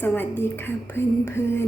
สวัสดีค่ะเพื่อนเพื่อน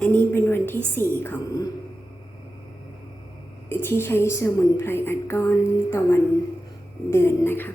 อันนี้เป็นวันที่สี่ของ ที่ใช้สมุนไพรอัดก้อนตะวันเดือนนะคะ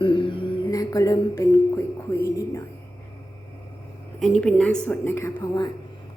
อืมหน้าก็เริ่มเป็นคุยๆนิดหน่อย อันนี้เป็นหน้าสดนะคะ เพราะว่า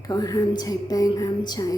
เขาห้ามใช้แป้งห้ามใช้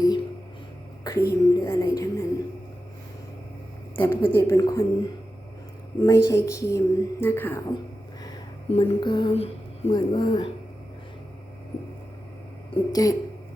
ครีมหรืออะไรทั้งนั้น แต่ปกติเป็นคนไม่ใช้ครีมหน้าขาว มันก็เหมือนว่า จะ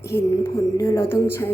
เห็นผลด้วยเราต้องใช้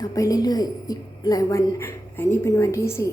ต่อไปเรื่อยๆ อีกหลายวัน อันนี้เป็นวันที่สี่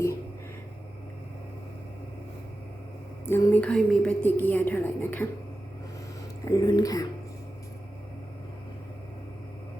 ยังไม่ค่อยมีปฏิกิริยาเท่าไหร่นะคะรุ่นค่ะ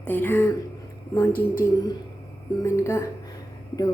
แต่ถ้ามองจริง ๆ มันก็ดู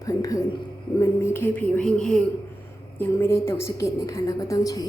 เพลินๆ มันมีแค่ผิวแห้งๆ ยังไม่ได้ตกสะเก็ดนะคะแล้วก็ต้องใช้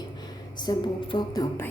สบู่ฟอกต่อไป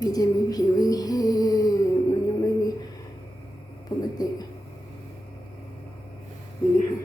มันจะมีผิวแห้งมันยังไม่มีปกตินี่นะคะ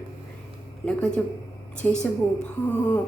แล้วก็จะใช้สบู่พอก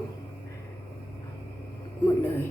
หมดเลย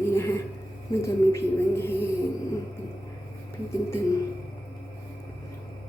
นี่นะคะ มันจะมีผิวแห้งๆผิวตึงๆ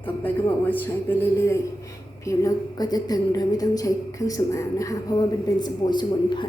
ต่อไปก็บอกว่าใช้ไปเรื่อยๆ ผิวแล้วก็จะตึงโดยไม่ต้องใช้เครื่องสำอางนะคะ เพราะว่ามันเป็นสบู่สมุนไพร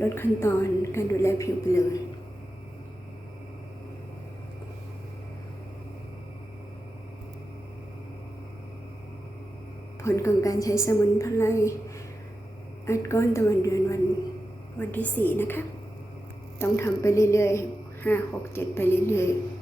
ลดขั้นตอนการดูแลผิวไปเลยผลของการใช้สมุนไพรอัดก้อนตะวันเดือนวันวันที่สี่นะคะ ต้องทำไปเรื่อยๆห้าหกเจ็ดไปเรื่อยๆ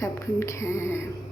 ขอบคุณค่ะ